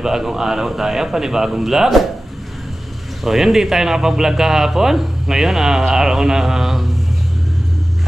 panibagong araw tayo, panibagong vlog. O yun, di tayo nakapag-vlog kahapon. Ngayon, ah, araw na...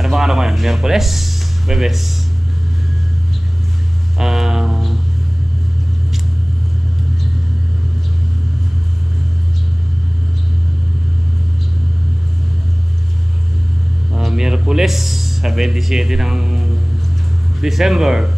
ano bang araw ngayon? Miyerkules? Bebes. Ah... Ah, Miyerkules, sa 27 ng December.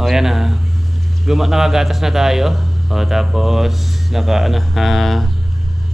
O yan na. Guma nakagatas na tayo. O tapos naka ano ah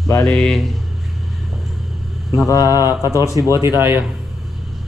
bali naka 14 bote tayo.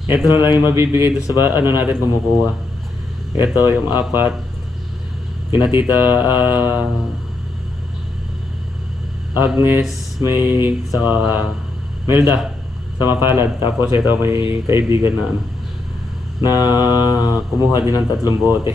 Ito na lang yung mabibigay doon sa ano natin kumukuha. Ito yung apat. Kinatita ah Agnes may sa Melda sa Mapalad tapos ito may kaibigan na ano na kumuha din ng tatlong bote.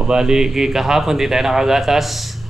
O bali kahapon di tayo nakagatas.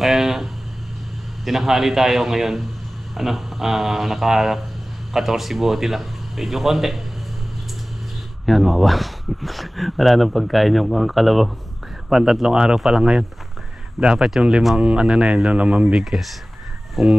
May tinahali tayo ngayon. Ano, ah naka 14 bote lang. Medyo konti. Yan mga ba. Wala nang pagkain yung mga kalabaw. Pantatlong araw pa lang ngayon. Dapat yung limang ano na yun, yung limang biggest. Kung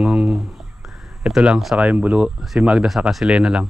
ito lang saka yung bulo, si Magda saka si Lena lang.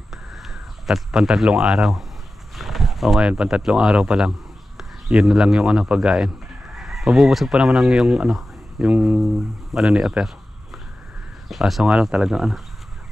Tat, pantatlong araw. O ngayon, pantatlong araw pa lang. Yun na lang yung ano, pagkain. Mabubusog pa naman ang yung ano, yung ano ni Aper. Kaso nga lang talagang ano,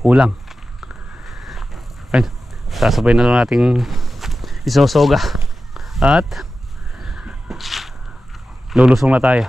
kulang. Ayun, sasabay na lang nating isosoga. At lulusong na tayo.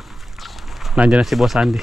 Nandiyan na si Boss Andy.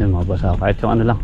Yan mga boss, ah, kahit yung ano lang.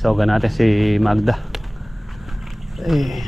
Soga natin si Magda. Eh,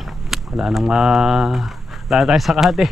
wala nang ma... Wala tayo sa kate.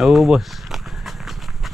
Nauubos.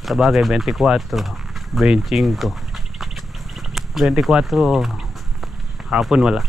Sa bagay, 24. 25. 24. Hapon wala.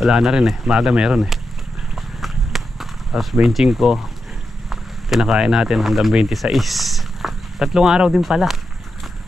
Wala na rin eh. Maga meron eh. Tapos 25. Pinakain natin hanggang 26. Tatlong araw din pala.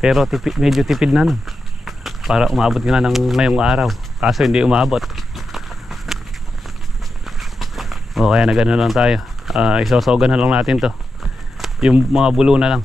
Pero tipid, medyo tipid na nun. Para umabot nga ng ngayong araw. Kaso hindi umabot. O kaya na lang tayo. Ah, isosogan na lang natin to. Yung mga bulo na lang.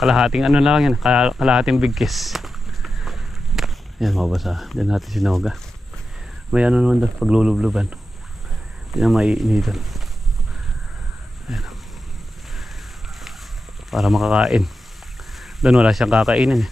Kalahating ano na lang yan. kala- Kalahating big kiss. Yan mabasa. Diyan natin sinoga. May ano naman doon paglulubluban. Hindi na maiinitan. Ayan. Para makakain. Doon wala siyang kakainin eh.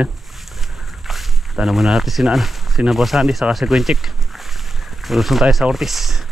Yan. Tanong muna natin sina ano, sina Boss Andy saka si Quinchik. Lulusong tayo sa Ortiz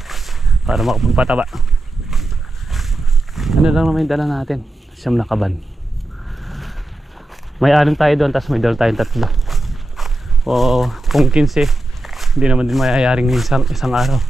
para makapagpataba. Ano lang naman yung dala natin? Siyam na kaban. May anim tayo doon, tapos may dala tayong tatlo. O kung 15, hindi naman din mayayaring isang, isang araw.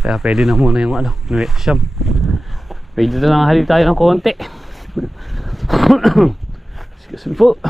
Kaya pwede na muna yung ano, siyam. Pwede na lang halip tayo ng konti. Excuse me po.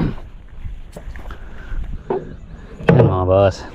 Yan mga boss.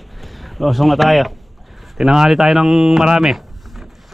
Lusong na tayo. Tinanghali tayo ng marami.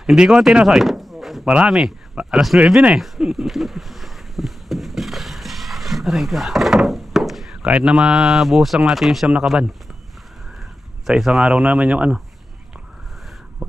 Hindi ko tinasoy. Marami. Alas 9 na eh. Aray ka. Kahit na mabuhos lang natin yung siyam na kaban. Sa isang araw na naman yung ano.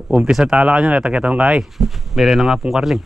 Umpisa tala ka niya, kita ng kay. Meron na nga pong karling.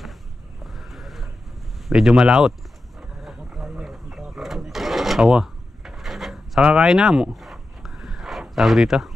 Medyo malaot. Awa. Sa kakain na mo. Tawag dito.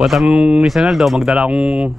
Patang ni Senaldo, magdala akong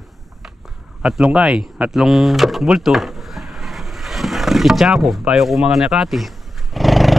atlong kay, atlong bulto. Itsa ko, payo ko mga nakati.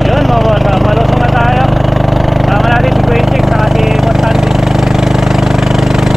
Yun, mga boss, ah, malusong na tayo. Tama natin si Quintic, saka si Boss Andy.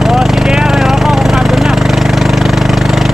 O, si Lea, ewan ko kung nandun na.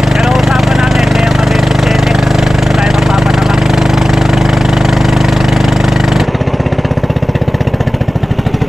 Pero usapan namin, ngayong ka 27, na tayo magpapatama.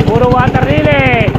Puro water relay.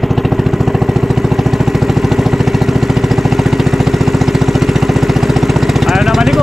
Ayaw na maligo.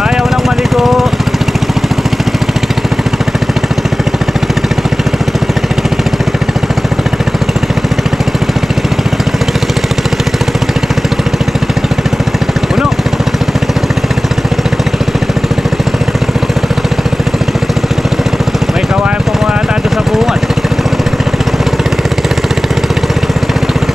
Ayaw nang maligo.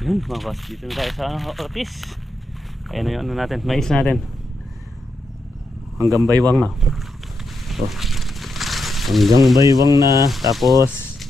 Yun mga boss, dito na tayo sa ano, Ortiz. Ayan na yung ano natin, mais natin. Hanggang baywang na. Oh. Hanggang baywang na. Tapos,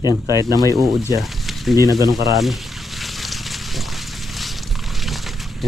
yan, kahit na may uod siya, hindi na ganun karami.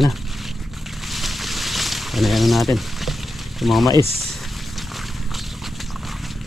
Yan na. Ano yan natin? Yung mga mais.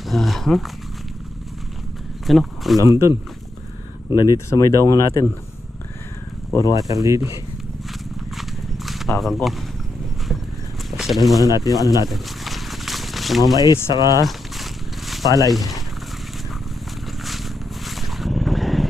Ah, huh? Ano? Hanggang dun. Hanggang dito sa may daungan natin. For water lily. Pakang ko. Pasalan muna natin yung ano natin. Yung mga mais saka palay.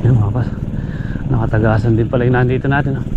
Yan mga pa. Nakatagasan din pala yung nandito natin. oh.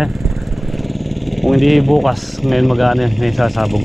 Eh. Kung hindi bukas, ngayon mag-ano yan, may sasabog.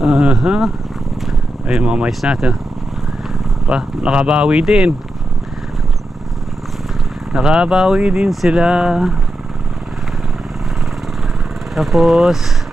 Aha. Ayun mga mais natin. Pa, nakabawi din. Nakabawi din sila. Tapos,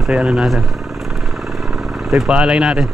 ito yung ano natin. Ito paalay natin.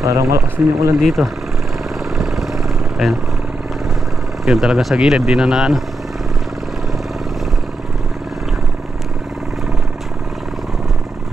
Parang malakas din yung ulan dito. Ayan. Yun talaga sa gilid, di na na ano.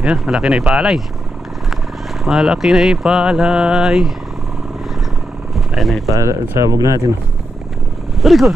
Ayan, malaki na ipalay. Malaki na ipalay. Ayan na ipalay. Sabog natin. Aray ko!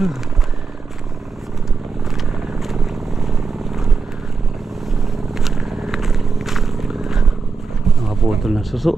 Nakaputol ng suso.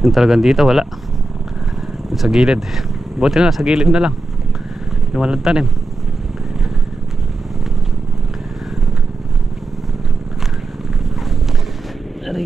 Yung talagang dito wala. Yung sa gilid. Buti na sa gilid na lang. Yung walang tanim.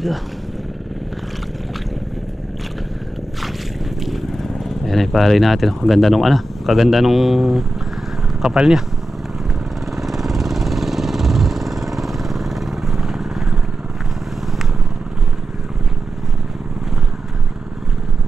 Aray ko. Ayan ay palay natin. Kaganda nung ano. Kaganda nung kapal niya.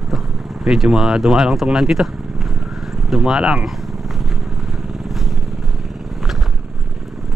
Ito. Medyo dumalang tong nandito. Dumalang.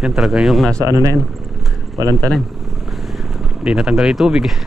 Yan talaga yung nasa ano na yan. Walang tanim. Hindi natanggal yung tubig eh.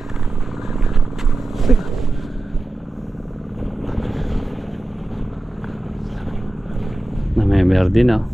Namemer din oh.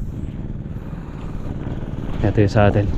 Ito yung sa atin.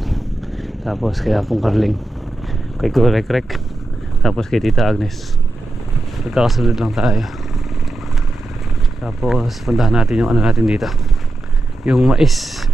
Tapos kaya pong Carling. Kay Kurek Rek. Tapos kay Tita Agnes. Magkakasunod lang tayo. Tapos puntahan natin yung ano natin dito. Yung mais.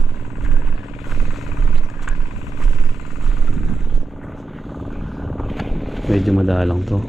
medyo madalang to.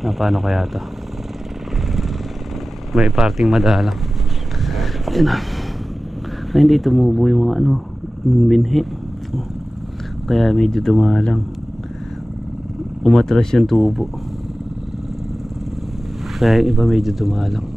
Na paano kaya to? May parting madalang. Yun na. Ay hindi tumubo yung mga ano yung binhi. Kaya medyo dumalang. Umatras yung tubo. Kaya yung iba medyo dumalang.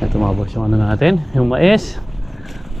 Ito mga boss yung ano natin yung mais.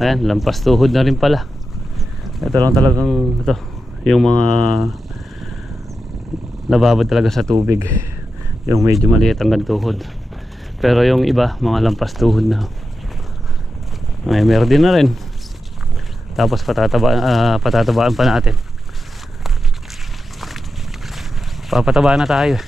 Ayan lampas tuhod na rin pala. Ito lang talagang ito yung mga nababad talaga sa tubig. Yung medyo maliit hanggang tuhod pero yung iba mga lampas tuhod na. May meron din na rin. Tapos patataba, ah, patatabaan pa natin. Papatabaan na tayo.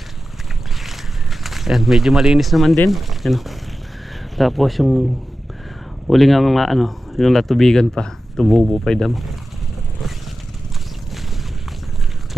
Ayan, medyo malinis naman din Yan. tapos yung uling ang mga ano yung natubigan pa tumubo pa yung damo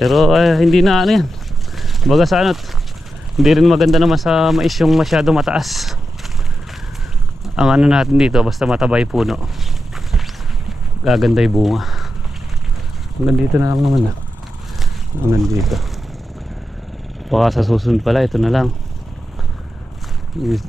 pero eh, hindi na ano yan. Baga sa ano, hindi rin maganda naman sa mais yung masyado mataas. Ang ano natin dito, basta matabay puno. Gaganda yung bunga. Hanggang dito na lang naman ah. Hanggang dito. Baka sa susunod pala, ito na lang.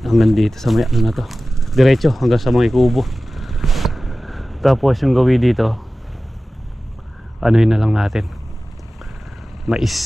Hanggang dito sa may ano na to. Diretso hanggang sa mga kubo. Tapos yung gawin dito, ano na lang natin mais.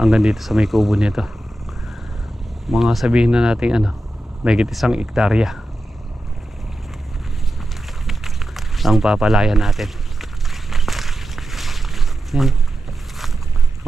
Hanggang dito sa may kubo nito. Mga sabihin na natin ano may isang ektarya ang papalayan natin. Yan.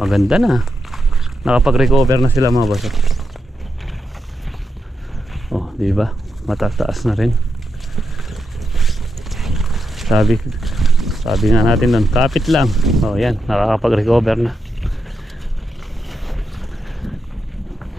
Maganda na. Nakapag recover na sila mga baso oh di ba? Matataas na rin. Sabi, sabi nga natin nun, kapit lang. Oh, yan, nakakapag-recover na.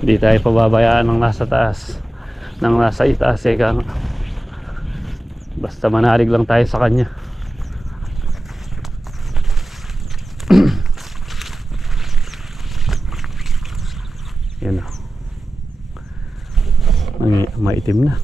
Hindi tayo pababayaan ng nasa taas. Ng nasa itaas, eh, kang Basta manalig lang tayo sa kanya. Yan o. Ang maitim na.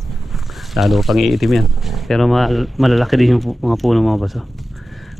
Lalo pang iitim yan. Pero ma malalaki din yung mga puno mga baso.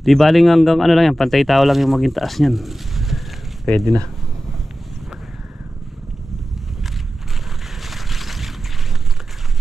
Di baling hanggang ano lang yan, pantay tao lang yung maging taas niyan. Pwede na.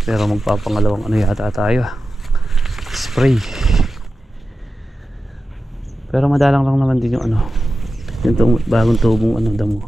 Pero magpapangalawang ano yata tayo. ah. Spray. Pero madalang lang naman din yung ano. Yung tong, bagong tubong ano damo.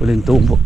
Uling tubo.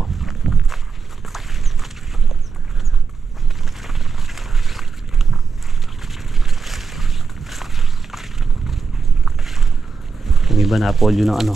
Yung iba na polio ng ano,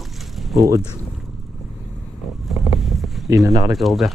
uod. Hindi na nakarecover.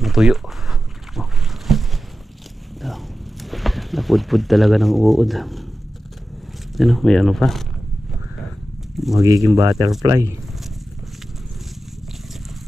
Natuyo. Oh. Napudpud talaga ng uod. Ano, may ano pa. Magiging butterfly.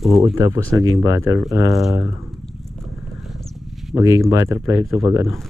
Uod tapos naging butter ah magiging butterfly ito pag ano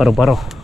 paro-paro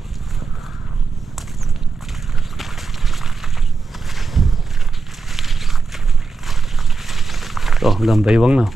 ito hanggang baywang na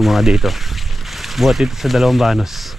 yung mga dito buhat ito sa dalawang banos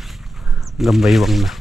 hanggang baywang na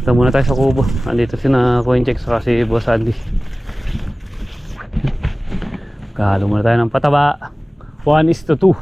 Ito muna tayo sa kubo. Andito si na coin check sa si Boss Andy. Kahalo muna tayo ng pataba. 1 is to 2.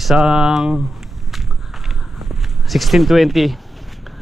Isang 1620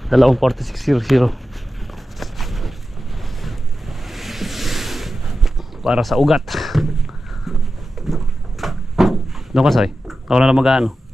dalawang 4600 para sa ugat. Doon ka soy. Ako na lang mag-ano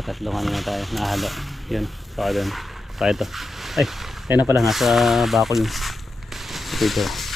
mga tatlong ano na tayo. Nahalo. Yun. Saka doon. Saka ito. Ay ayun na pala. Nasa bakol ito ito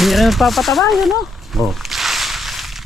hindi na nagpapataba yun no oh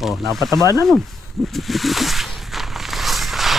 oh napataba na nun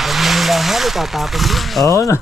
Pag nila halo, tatapon mo. oo oh, na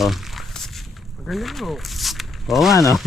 oh Magaling mo. Oo nga no.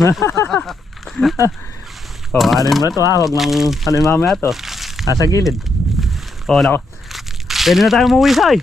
oh, alin mo na to ha, wag nang alin mamaya to. Nasa gilid. Oh, nako. Pwede na tayo umuwi say.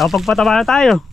Nakapagpataba na tayo.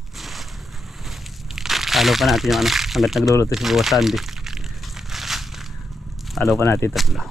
Halo pa natin yung ano, hanggat nagluluto si Buwa Sandy. Halo pa natin tatlo.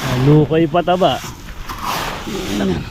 Halo kay pataba. Yun lang yan.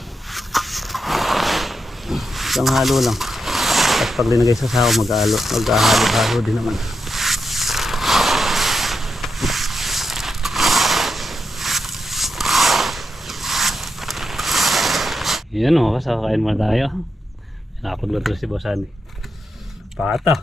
Isang halo lang. Tapos pag linagay sa sawa, mag-halo, mag-halo-halo din naman. Yan o, sa kakain muna tayo. Nakapagluto si Boss Andy. Pata.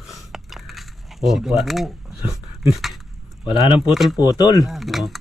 Oh, si Gambo. wala nang putol-putol. Oh.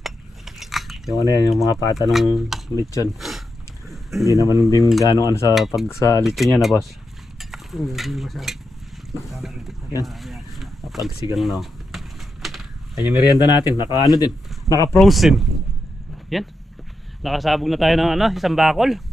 Yung ano yan, yung mga pata ng lechon. Hindi naman din gano'ng ano sa pag sa lechon niya na boss. Yan. Kapag sigang no. Ayun yung merienda natin, naka ano din, naka frozen. Yan. Nakasabog na tayo ng ano, isang bakol.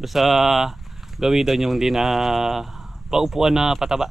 Doon sa gawin doon yung hindi na paupuan na pataba.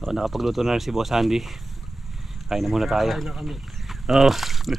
So, nakapagluto na rin si Boss Andy. Kain na muna tayo. Kakain na kami. Oo.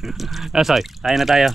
ah, sorry. Kain na tayo.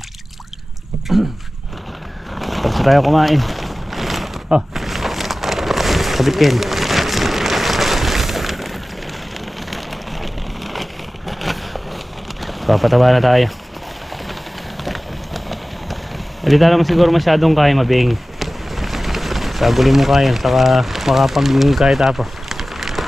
Tapos tayo kumain. Oh. Sabit Ken. Papataba na tayo. Alita naman siguro masyadong kaya mabing. Saguli mo kaya, saka makapag kahit apa.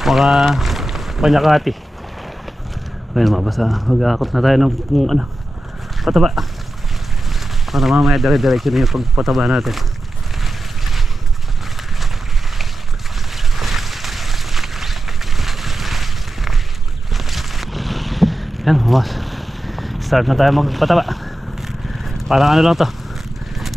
Maka panyakati. Ayun, mabasa. Mag-aakot na tayo ng kung ano, pataba. Para mamaya dire-diretso na yung pagpataba natin. Yan, mas. Start na tayo magpataba. Parang ano lang to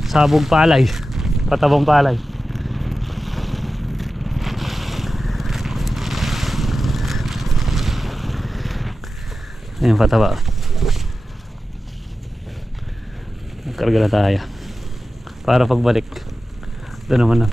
Sabog palay. Patabang palay. Ayun, pataba. Nagkarga na tayo. Para pagbalik. Doon naman na.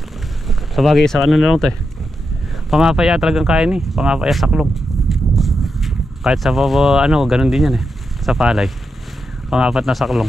Sa bagay, isa ano na lang to eh. Pangapaya talagang kaya ni. Pangapaya saklong. Kahit sa ano, ganun din yan eh. Sa palay. Pangapat na saklong.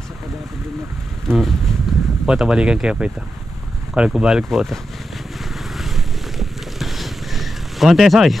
Isa pa dati din na. Mm. Po, balikan kaya po ito. Kalag ko balik po ito. Kontes oy.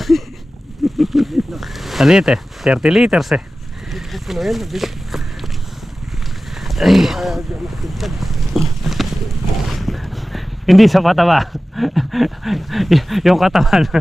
Alit eh. 30 liters eh. Hindi sa pataba. Yung katawan.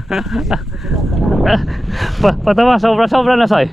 pa pataba, sobra-sobra na soy.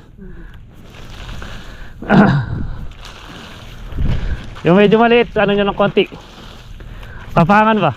yung medyo maliit, ano nyo ng konti. Kapangan ba?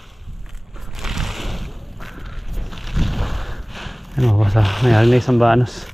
Ano ba sa mayroon na isang banos.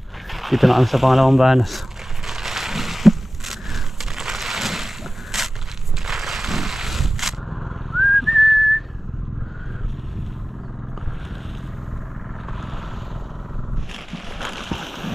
Dito na kami sa pangalawang banos.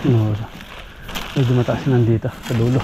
Ano ba? Medyo mataas na nandito sa dulo.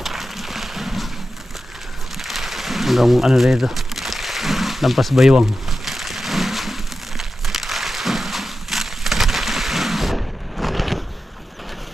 Hanggang ano dito. Lampas baywang.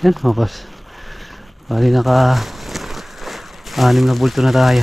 Yan, focus. Bali naka anim na bulto na tayo.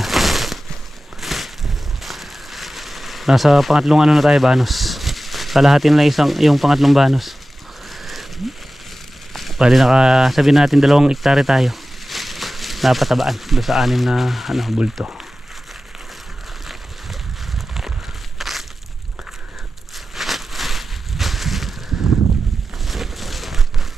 Nasa pangatlong ano na tayo, banos. Kalahati na isang, yung pangatlong banos. Bali naka sabi natin dalawang hektare tayo. Napatabaan doon sa anim na ano, bulto.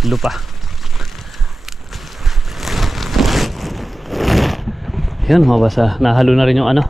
Tatlo pa. Yan, mabasa. Nahalo na rin yung ano.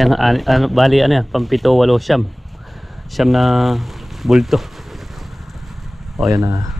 Yan, an- ano, bali ano yan, pampito, walo, siyam. Siyam na bulto. O yan na.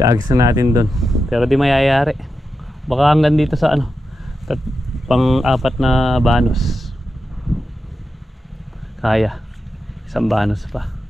Iagis na natin doon. Pero di mayayari. Baka hanggang dito sa ano. Tat, pang apat na banos. Kaya. Isang banos pa.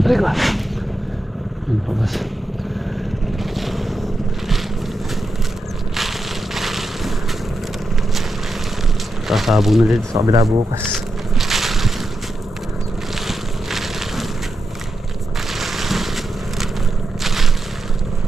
Tari ko. Yan, pabas. Sasabog na dito sa kabila bukas.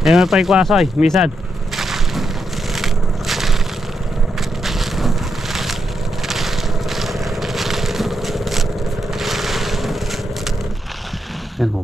Eh, may paikwasoy, misan.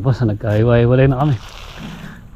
Boss, nagkahiwa-hiwalay na kami.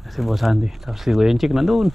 Si Boss Andy, tapos si Kuya Chick nandun.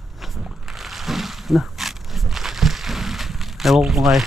Na. Ewan ko kung kaya.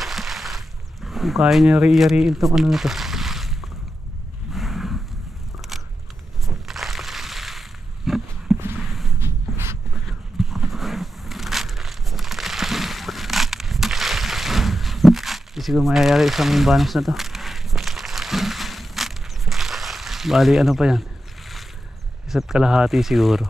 Kung kaya niya ri-yariin tong ano na to. Siguro mayayari isang banos na to. Bali ano pa yan? Isa't kalahati siguro.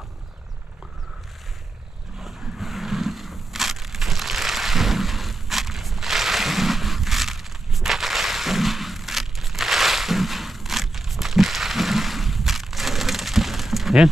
Yan.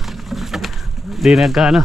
Di nagka ano.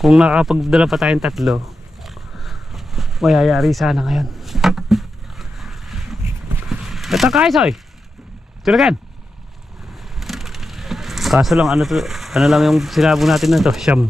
Kung nakapagdala pa tayong tatlo, mayayari sana ngayon. Ito kayo, Soy. Tulagan. Kaso lang, ano, to, ano lang yung sinabong natin na to, siyam.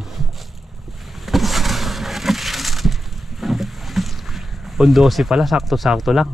12 pala, sakto-sakto lang.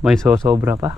May sosobra pa.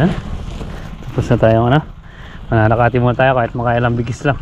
Yan. Tapos na tayo ano. Mananakati muna tayo kahit makailang bigis lang.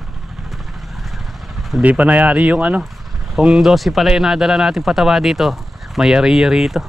Hindi pa nayari yung ano. Kung 12 pala yung nadala natin pataba dito, mayari-yari ito.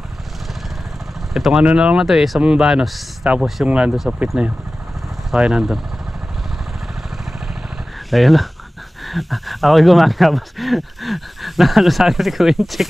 Itong ano na lang na to eh, isang banos. Tapos yung nandun sa pit na yun. Kaya nandun. Ayun lang. Ako gumagabas. na ano sa akin si Quinchik.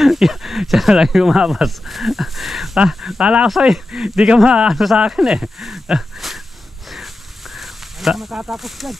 Siya na lang gumabas. ah, kala ko sa'yo, di ka maano sa akin eh. Ano matatapos yan?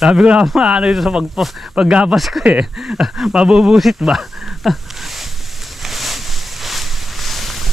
Sabi ko na maano ito sa pag, paggabas ko eh. Mabubusit ba?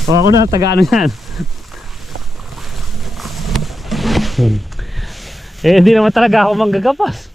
o ako na, taga ano yan. eh, hindi naman talaga ako manggagapas.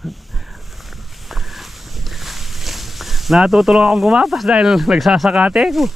Natutulong akong gumapas dahil nagsasakate ko.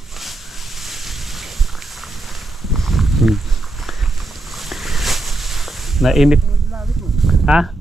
Hmm. Nainip. Ha?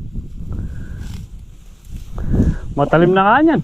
Matalim na nga yan.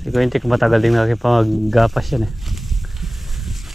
Si Quintic matagal din nakipaggapas yan eh.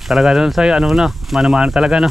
Talaga doon sa'yo, ano na, manamano talaga no.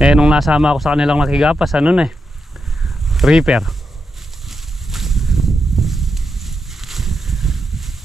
Eh nung nasama ako sa kanilang nakigapas, ano na eh. Reaper.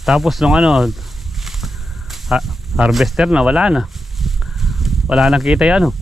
Tapos nung ano, ha, harvester na, wala na. Wala nang kita yan, oh.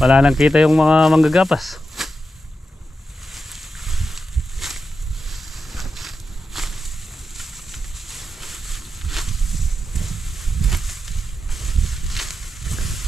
Wala nang kita yung mga manggagapas.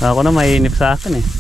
Ako na mainip sa akin eh.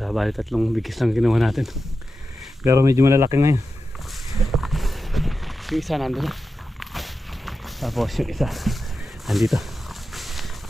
Basa, bali tatlong bigis lang ginawa natin. Pero medyo malalaki ngayon. Yung isa nandun na. Tapos yung isa nandito.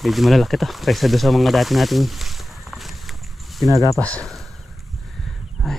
Medyo malalaki to kaysa doon sa mga dati nating pinagapas. Ay.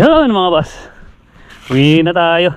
Yan mga boss. Uwi na tayo.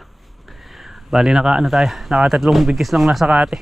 Bali naka ano tayo. Naka tatlong bigis lang nasa kate.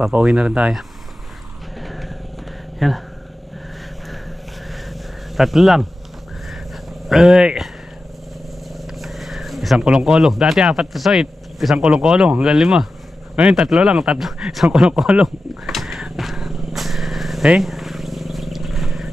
Papauwi na rin tayo. Yan. Tatlo lang. Ay. Isang kulong-kulong. Dati apat to soy. Isang kulong-kulong hanggang lima. Ngayon tatlo lang. Tatlo. Isang kulong-kulong. Okay.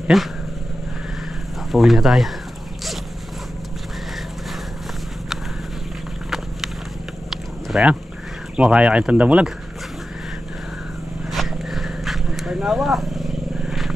Yan. Pauwi na tayo. Tara yan. Kumakaya kayong tandamulag. Kay nawa.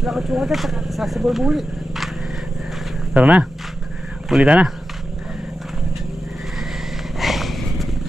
Lakot yung agad sa sasibol-buli. Tara na. Ulitan na.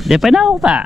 Di pa na ako pa.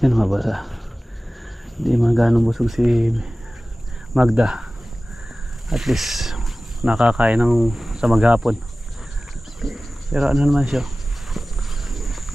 Yan mga boss ah. Hindi man ganong busog si Magda. At least nakakain ng sa maghapon. Pero ano naman siya.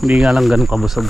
Hindi nga lang ganun kabusog.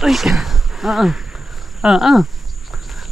Ay. Ah. ah. Ah ah.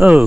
Oh.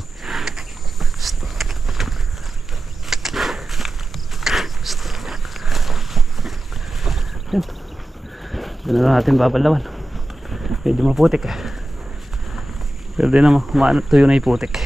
Yan. Yan na lang natin babalawan. Medyo maputik eh. Pero di naman, maano tuyo na yung putik.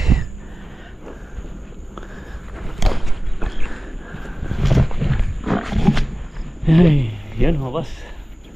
Ay, yan mga boss.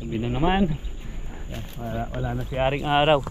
Sabi na naman. Yan, wala, wala na si Aring Araw.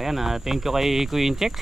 Ayan, ah, thank you kay Queen Check.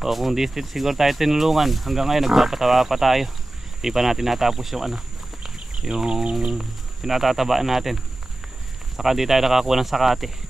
O kung di siguro tayo tinulungan, hanggang ngayon nagpapatawa pa tayo. Di pa natin natapos yung ano, yung pinatatabaan natin. Saka di tayo nakakuha ng sakate.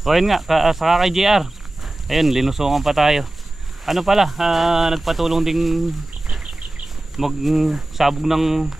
O yun nga, ka, saka kay JR. Ayun, linusungan pa tayo. Ano pala, ah, nagpatulong ding magsabog ng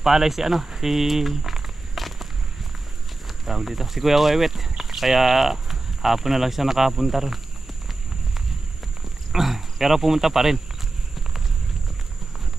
palay si ano, si tawag dito, si Kuya Wewet. Kaya hapon na lang siya nakapunta ron. Pero pumunta pa rin.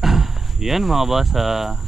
Yan mga boss, ah,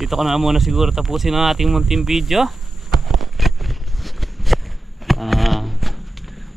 dito ko na muna siguro tapusin ang ating munting video.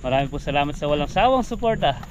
Marami po salamat sa walang sawang suporta.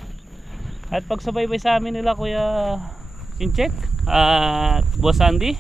At pagsubaybay sa amin nila Kuya Incheck at Boss Andy.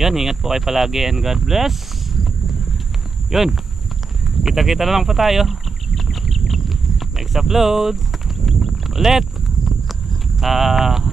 Yun, ingat po kayo palagi and God bless. Yun. Kita-kita na lang po tayo. Next upload. Ulit. Ah...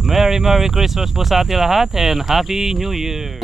Merry Merry Christmas po sa ating lahat and Happy New Year!